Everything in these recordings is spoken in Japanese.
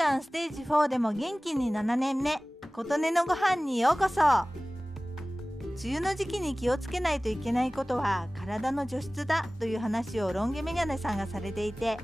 がんステージ4でも元気に7年目琴音のご飯にようこそ。梅雨の時期に気をつけないといけないことは体の除湿だという話をロン毛メガネさんがされていて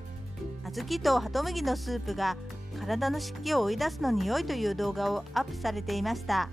小豆とハトムギのスープが体の湿気を追い出すのに良いという動画をアップされていました。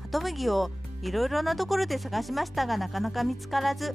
ハトムギをいろいろなところで探しましたがなかなか見つからず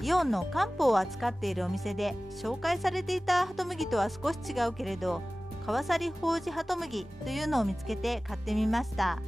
イオンの漢方を扱っているお店で紹介されていたハトムギとは少し違うけれど川崎法事ハトムギというのを見つけて買ってみました。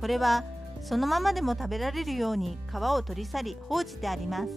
これはそのままでも食べられるように皮を取り去り放じてあります。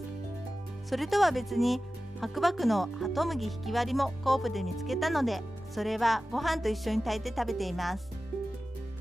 それとは別に白麦のハトムギ引き割りもコープで見つけたのでそれはご飯と一緒に炊いて食べています。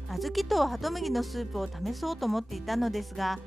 小豆とハトムギのスープを試そうと思っていたのですが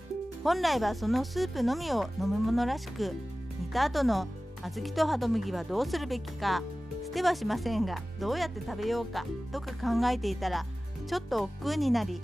本来はそのスープのみを飲むものらしく煮た後の小豆とハトムギはどうするべきかてはしませんがどうやって食べようかとか考えていたらちょっと億劫になり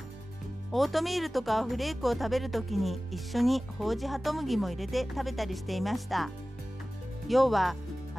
オートミールとかフレークを食べる時に一緒にほうじハトムギも入れて食べたりしていました。要は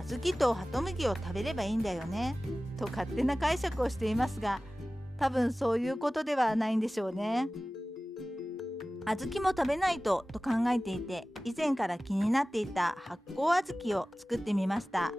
小豆とハトムギを食べればいいんだよねと勝手な解釈をしていますが多分そういうことではないんでしょうね。小豆も食べないとと考えていて以前から気になっていた発酵小豆を作ってみました。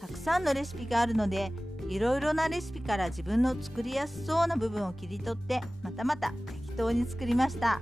たくさんのレシピがあるのでいろいろなレシピから自分の作りやすそうな部分を切り取ってまたまた適当に作りました。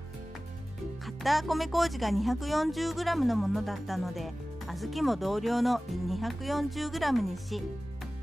買った米麹が 240g のものだったので小豆も同量の 240g にし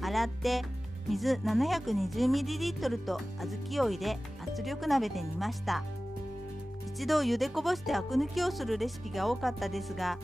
洗って水 720ml と小豆を入れ圧力鍋で煮ました。一度茹でこぼしてアク抜きをするレシピが多かったですが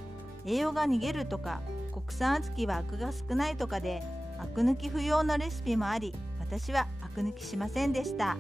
栄養が逃げるとか国産小豆はアクが少ないとかでアク抜き不要のレシピもあり私はアク抜きしませんでした。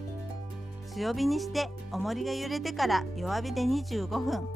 強火にして重りが揺れてから弱火で25分。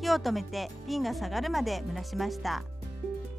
火を止めてピンが下がるまで蒸らしました。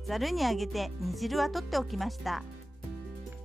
ざるにあげて煮汁は取っておきました。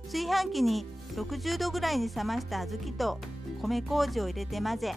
炊飯器に60度ぐらいに冷ました小豆と米麹を入れて混ぜ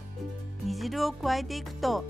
煮汁を加えていくと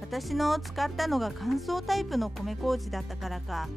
私の使ったのが乾燥タイプの米麹だったからか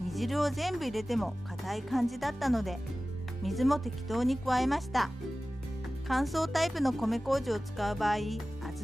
煮汁を全部入れても硬い感じだったので水も適当に加えました。乾燥タイプの米麹を使う場合小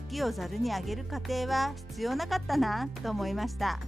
豆をざるにあげる過程は必要なかったなと思いました。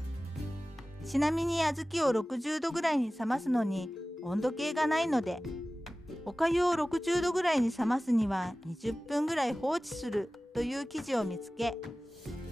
ちなみに小豆を60度ぐらいに冷ますのに温度計がないのでおかゆを60度ぐらいに冷ますには20分ぐらい放置するという記事を見つけ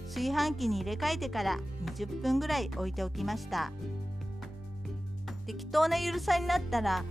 炊飯器に入れ替えてから20分ぐらい置いておきました。適当なゆるさになったら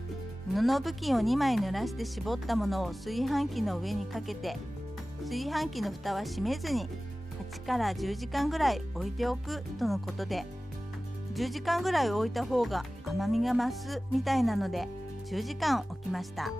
布布巾を2枚濡らして絞ったものを炊飯器の上にかけて炊飯器の蓋は閉めずに8から10時間ぐらい置いておくとのことで10時間ぐらい置いた方が甘みが増すみたいなので10時間置きました。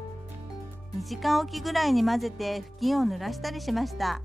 2時間おきぐらいに混ぜて布巾を濡らしたりしました。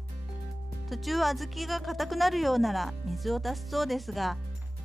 途中小豆が硬くなるようなら水を足すそうですが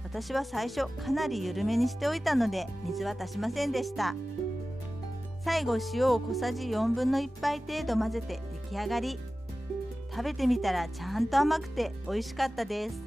私は最初かなり緩めにしておいたので水は足しませんでした。最後塩を小さじ4分の1杯程度混ぜて出来上がり。食べてみたらちゃんと甘くて美味しかったです。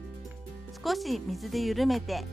少し水で緩めて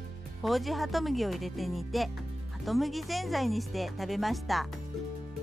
ほうじハトムギを入れて煮てハトムギぜんざいにして食べました。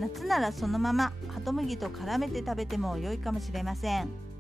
夏ならそのままハトムギと絡めて食べても良いかもしれません。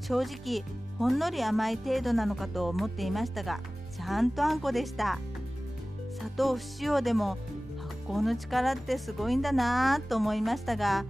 正直ほんのり甘い程度なのかと思っていましたがちゃんとあんこでした。砂糖不使用でも発酵の力ってすごいんだなぁと思いましたが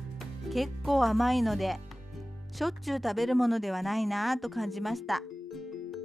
結構甘いのでしょっちゅう食べるものではないなぁと感じました。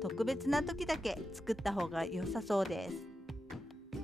特別な時だけ作った方が良さそうです。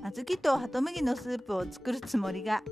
小豆とハトムギのスープを作るつもりが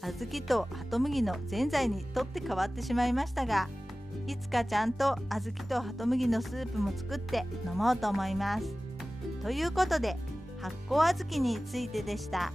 小豆とハトムギのぜんざいにとって変わってしまいましたがいつかちゃんと小豆とハトムギのスープも作って飲もうと思います。ということで発酵小豆についてでした。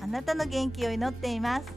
あなたの元気を祈っています。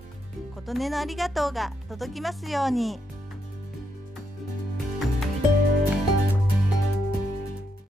琴音のありがとうが届きますように。